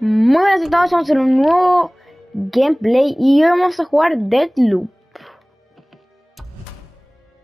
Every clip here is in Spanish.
Muy buenas a todos, vamos a hacer un nuevo gameplay y hoy vamos a jugar Deadloop.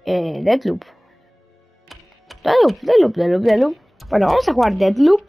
Eh, Deadloop. Deadloop, Deadloop, Deadloop, Deadloop. Bueno, vamos a jugar Deadloop.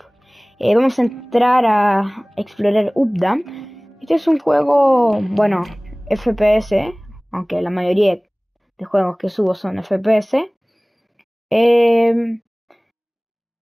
Eh, vamos a entrar a explorar Updam. Este es un juego, bueno, FPS, aunque la mayoría de juegos que subo son FPS. Eh,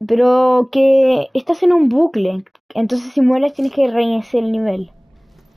pero que estás en un bucle. Entonces si mueres tienes que reiniciar el nivel.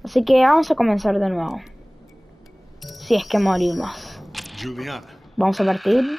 Así que vamos a comenzar de nuevo. Si es que morimos. Juliana. Vamos a partir.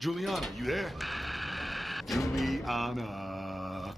Juliana, you there? Juliana.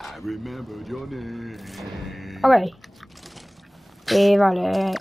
I remember your name. Ok. Eh, vale.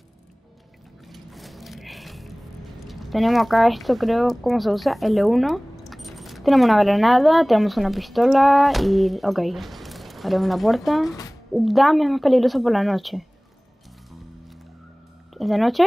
Tenemos acá esto, creo, ¿cómo se usa? L1. Tenemos una granada, tenemos una pistola y... Ok. Abrimos la puerta. Updam es más peligroso por la noche. ¿Es de noche?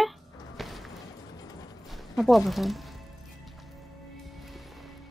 No puedo pasar.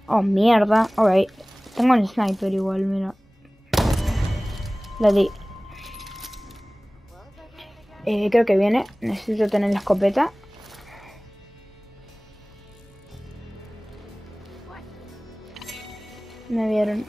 Oh, mierda. Ok. Tengo el sniper igual, mira. La di. Eh, creo que viene. Necesito tener la escopeta. Me vieron.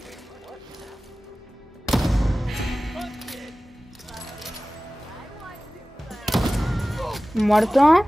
Muerto.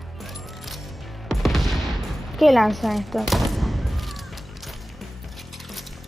¿Qué lanza esto?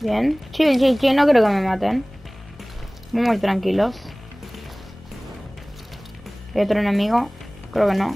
Bien. Chill, chill, chill. No creo que me maten. Muy tranquilos. ¿Hay otro enemigo? Creo que no.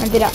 Mentira.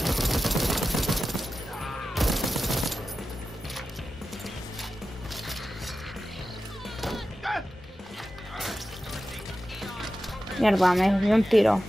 Mierda, me dio un tiro.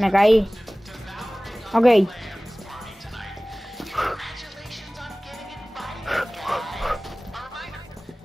Me caí. Ok.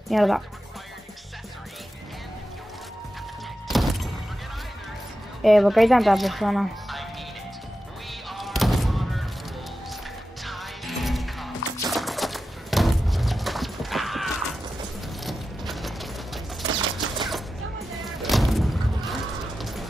Mierda. Eh, porque hay tantas personas.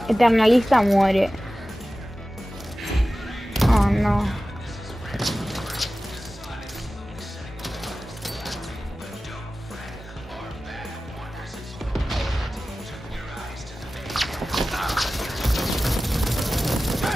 Eternalista muere.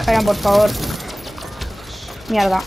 Esperen, por favor. Mierda.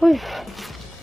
Uy,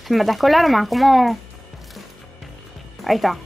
se me atascó el arma, ¿cómo? Ahí está.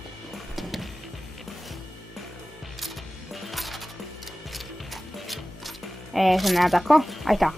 Eh, se me atascó, ahí está.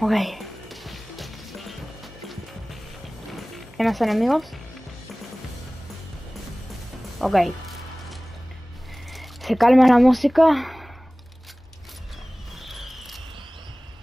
Ok. ¿Hay más enemigos? Ok. Se calma la música.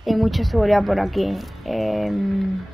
Hay mucha seguridad por aquí. Em,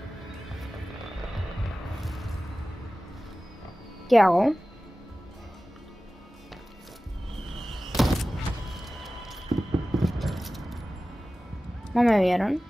¿Qué hago? No me vieron.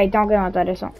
Ok, tengo que matar eso.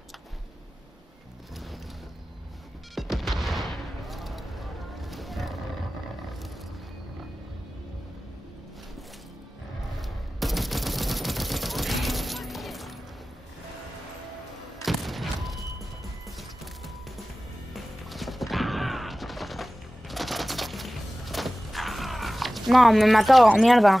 No, me mató, mierda.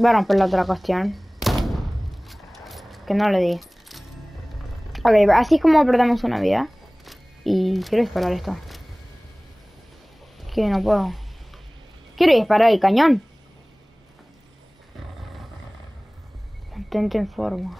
Voy a la otra cuestión. Que no le di. Ok, así es como perdemos una vida. Y quiero disparar esto. Que no puedo. Quiero disparar el cañón. Mantente en forma.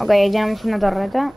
Ok, ya tenemos una torreta.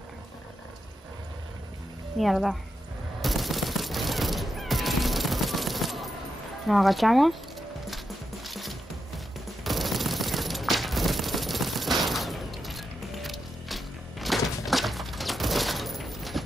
Mierda. Nos agachamos.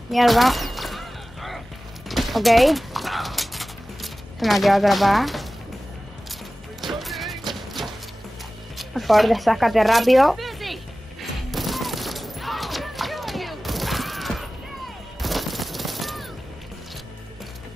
Mierda. Ok. Se me ha quedado atrapada. Por favor, desácate rápido.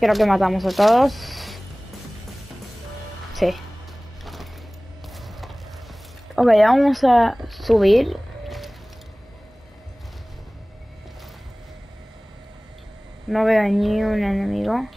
Creo que matamos a todos. Sí. Ok, vamos a subir. No veo ni un enemigo.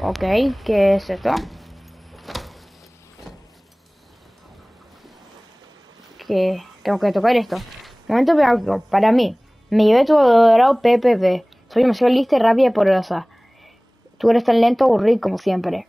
Ok, ¿qué es esto? Que tengo que tocar esto. Momento para mí. Me llevé tu adorado PPP. Soy demasiado lista y rápida y poderosa. Tú eres tan lento, aburrido como siempre.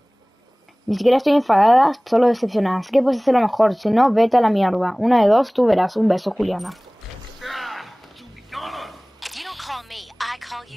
Ni siquiera estoy enfadada, solo decepcionada. Así que puedes hacer lo mejor. Si no, vete a la mierda. Una de dos, tú verás. Un beso, Juliana.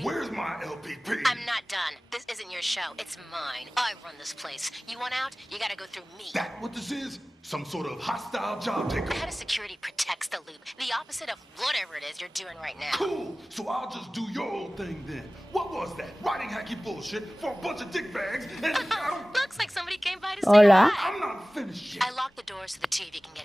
Where's my LPP? I'm not done. This isn't your show. It's mine. I run this place. You want out? You gotta go through me. That what this is? Some sort of hostile job The head of security protects the loop. The opposite of whatever it is you're doing right now. Cool. So I'll just do your old thing then. What was that? Writing hacky bullshit for a bunch of dick bags and I Looks like somebody came by to say Hola. hi. I'm not finished yet. I locked the doors so the two of you can get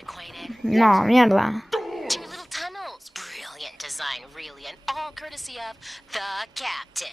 acquainted. No, mierda. Doors! Two little tunnels. Brilliant design, really, and all courtesy of the captain.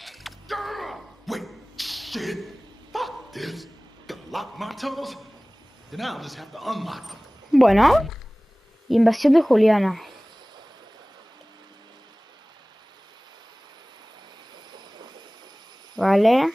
Wait, shit. Fuck this. Gonna lock my tunnels? Bueno. Invasión de Juliana. Vale.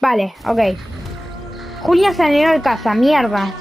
Vale, ok. Julia salió de casa, mierda.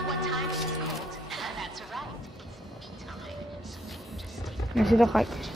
That's what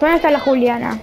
¿Dónde está la Juliana?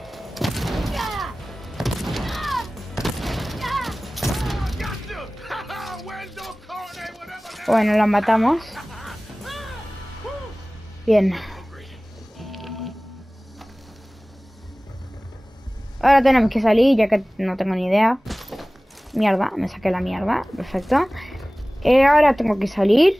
Bueno, la matamos. Bien. Ahora tenemos que salir, ya que no tengo ni idea. Mierda, me saqué la mierda. Perfecto. Eh, ahora tengo que salir.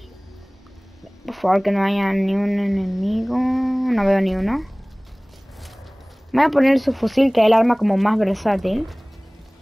Por favor, que no haya ni un enemigo. No veo ni uno. Voy a poner su fusil, que es el arma como más versátil.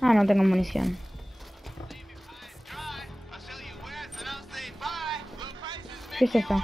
Ah, no tengo munición. ¿Qué es esto?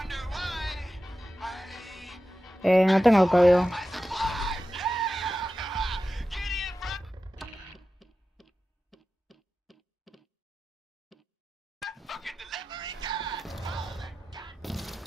Eh, no tengo código.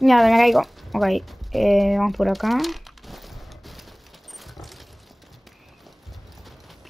Mierda, me caigo. Ok, eh, vamos por acá.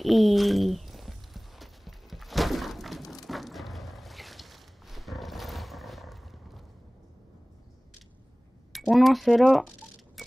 Y... Uno, cero,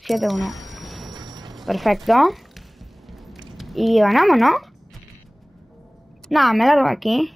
siete, uno. Perfecto. Y ganamos, ¿no? No, me largo aquí.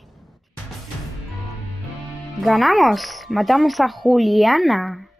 Ganamos. Matamos a Juliana.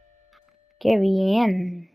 Qué bien.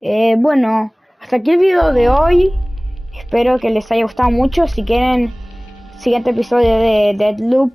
Eh, bueno, hasta aquí el video de hoy. Espero que les haya gustado mucho. Si quieren siguiente episodio de Deadloop,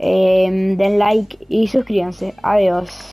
eh, den like y suscríbanse. Adiós.